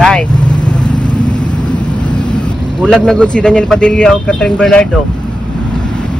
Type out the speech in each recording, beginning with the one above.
Tay. Bulag na good si Daniel Padilla o Catherine Bernardo.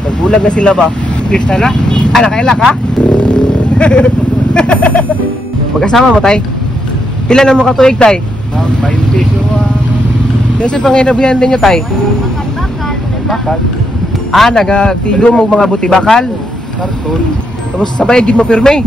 Nagbulag na sila ba? Pista na? Ah, nakaila ka? Mag-asama mo, tay? Pila na mo katuig, tay? Ah, 20 so, ah, Kasi panginabuyan din nyo, tay? bakal, Ah, nagatigo mo mga buti bakal. karton. Tapos sabay gid mo pirme.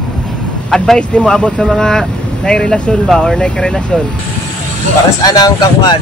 Advice ni mo abot sa mga nay relasyon ba or nay karelasyon. Para sa anang kakuan.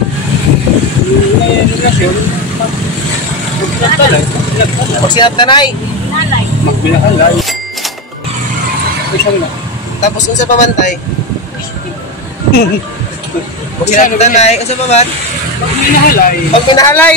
Sinat tanay, Magminahalay. Isang na. tapos unsa pa man tay? Pag sinat tanay, unsa pa man? Magminahalay. Pag pinahalay.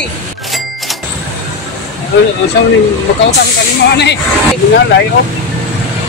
Ang sa uling, magkautang ka ni mga na eh. Magminahalay, o.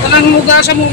Talang mo gasa mo,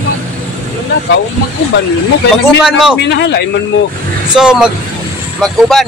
mag... Nakaw, mag-uban mo. Kaya Mag-uban mo. Magminahalay man mo. So mag mag-uban.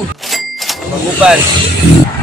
Mag-uban.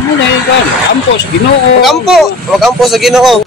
Ano na yun, kan? Ampo sa ginoo. Magampo, magampo sa Ginoo.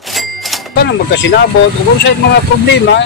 Kana magkasinabot, kung sa mga problema,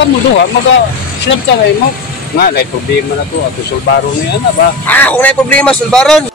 kamo duha, maga sinab ka mo. Nga, na problema na to, ato sulbaro ni ana ba? Ah, kung may problema sulbaron.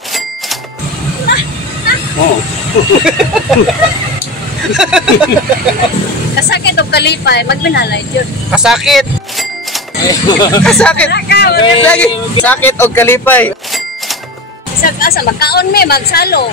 Oo. Kasakit og kalipay, magbinalay yun. Kasakit. Kasakit. Lagi sakit og kalipay. Isag asa magkaon me magsalo.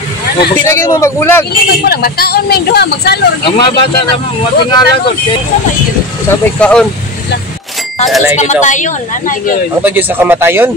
Pinagay mo magulag. Ilingon mo lang magkaon me duha magsalo. Ang mga bata naman, mga tingala ko. Sabay kaon. Tapos kamatayon, anay yun. Ang bagyo sa kamatayon.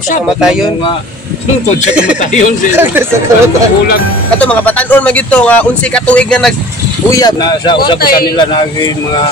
Sa kamatayon. Mga tungkod sa kamatayon. Sa kamatayon. Bulag Kato mga batanon magito nga unsi ka tuig nga nag-uyab. na sa usapan nila na mga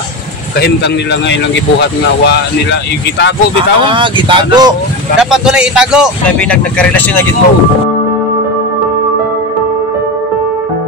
kahimtang nila ngayon ang ibuhat nga wa nila igitago bitawan. Ah, gitago. Dapat ko na itago. Labi nag nagkarelasyon nga gid mo.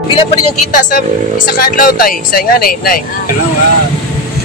Pila pa rin yung kita sa isa ka adlaw tay sa nga ni, nay. Ano nga,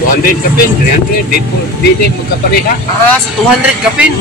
200 ka pin, 300, di po, di din magkapareha. Ah, sa 200 kapin.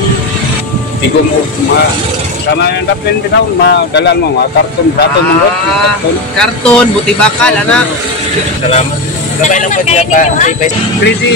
Di ko mo, ma, sama yung kapin bitawan, madalan mo, mga karton, mo, Ah, karton. karton, buti bakal, anak. Salamat. Gabay lang po niya pa. Pretty,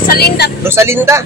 Sa linda. Rosalinda.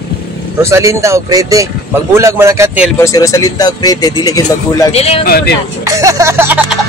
Rosalinda o Frede. Magbulag man ang katil, pero si Rosalinda o Frede, dili gyud magbulag. Dili yung Ah.